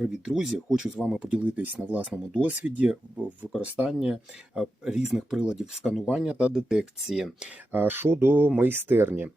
Привіт, друзі! Хочу з вами поділитись на власному досвіді використання е, різних приладів сканування та детекції е, щодо майстерні.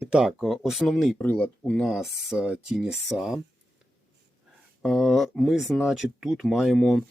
І так, е, основний прилад у нас Тініса. Ми, значить, тут маємо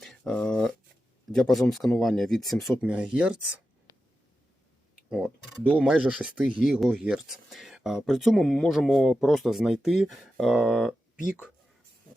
діапазон сканування від 700 МГц до майже 6 ГГц. При цьому ми можемо просто знайти пік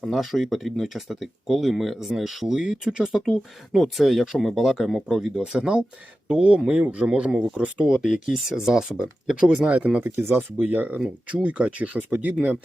нашої потрібної частоти. Коли ми знайшли цю частоту, ну це якщо ми балакаємо про відеосигнал, то ми вже можемо використовувати якісь засоби. Якщо ви знаєте на такі засоби, як ну, чуйка чи щось подібне,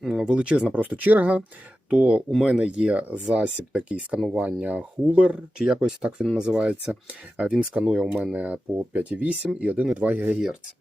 величезна просто черга, то у мене є засіб такий сканування Hoover, чи якось так він називається. Він сканує у мене по 5,8 і 1,2 ГГц.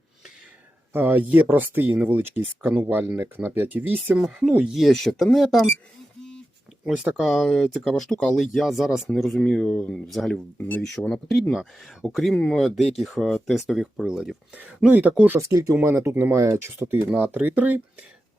Є простий невеличкий сканувальник на 5,8. Ну, є ще тенета. Ось така е, цікава штука, але я зараз не розумію взагалі навіщо вона потрібна, окрім е, деяких е, тестових приладів. Ну і також, оскільки у мене тут немає частоти на 3,3,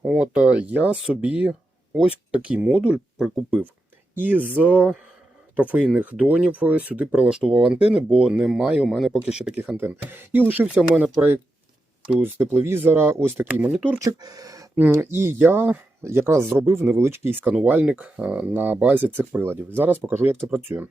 от я собі ось такий модуль прикупив і з трофейних дронів сюди прилаштував антени, бо немає у мене поки що таких антен. І лишився у мене проєкт з тепловізора ось такий моніторчик. І я якраз зробив невеличкий сканувальник е, на базі цих приладів. Зараз покажу, як це працює.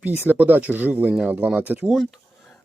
Після подачі живлення 12 вольт,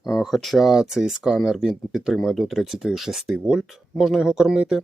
е, хоча цей сканер він підтримує до 36 вольт, можна його кормити.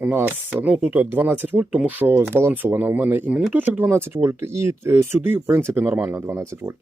У нас ну, тут 12 вольт, тому що збалансовано. У мене і моніторчик 12 вольт, і е, сюди, в принципі, нормально 12 вольт.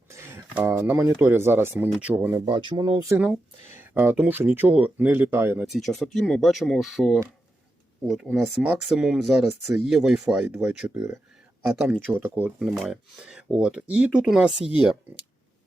На моніторі зараз ми нічого не бачимо, no сигнал, тому що нічого не літає на цій частоті. Ми бачимо, що От у нас максимум зараз це є Wi-Fi 2.4, а там нічого такого немає. От. І тут у нас є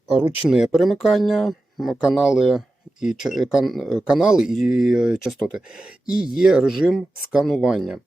ручне перемикання, канали і, кан- канали і е, частоти. І є режим сканування.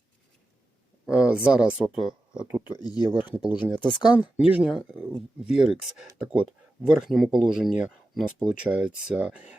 Е, Зараз от, е, тут є верхнє положення це скан, нижнє е, VRX. Так от, в верхньому положенні у нас виходить,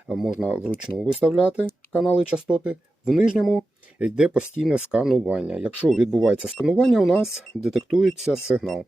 можна вручну виставляти канали частоти, в нижньому йде постійне сканування. Якщо відбувається сканування, у нас детектується сигнал.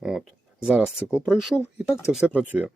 От. Зараз цикл пройшов, і так це все працює.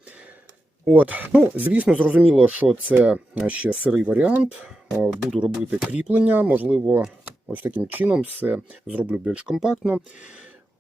От. Ну, звісно, зрозуміло, що це ще сирий варіант. Е, Буду робити кріплення, можливо, ось таким чином все зроблю більш компактно.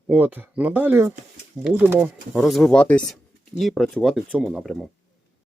От. Надалі будемо розвиватись і працювати в цьому напряму.